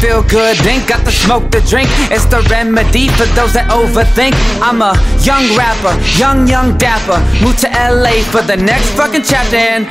feel good, ain't got the smoke to drink. It's the remedy for those that overthink. I'm a young rapper, young, young dapper. Moved to LA for the next fucking chapter and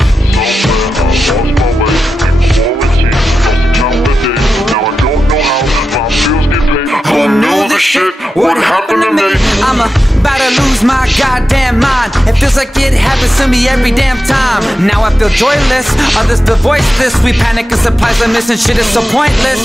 this happened to me? I'm about to lose my goddamn mind. It feels like it happens to me every damn time. Now I feel joyless, others feel voiceless. We panic and supplies are missing, shit is so pointless.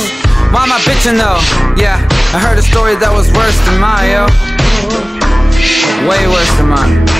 Why am I bitching though? Yeah, I heard a story that was worse than mine, yo. Way worse than mine.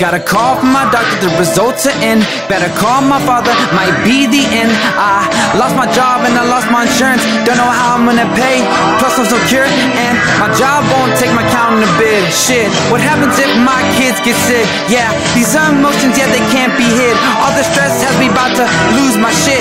Got a call from my doctor, the results are in. Better call my father, might be the end. I lost my job and I lost my insurance. Don't know how I'm gonna pay. Plus I'm secure and my job won't take my count in the bid. Shit, what happens if my kids get sick? Yeah, these emotions, yeah, they can't be hid. All the stress has me about to lose my shit.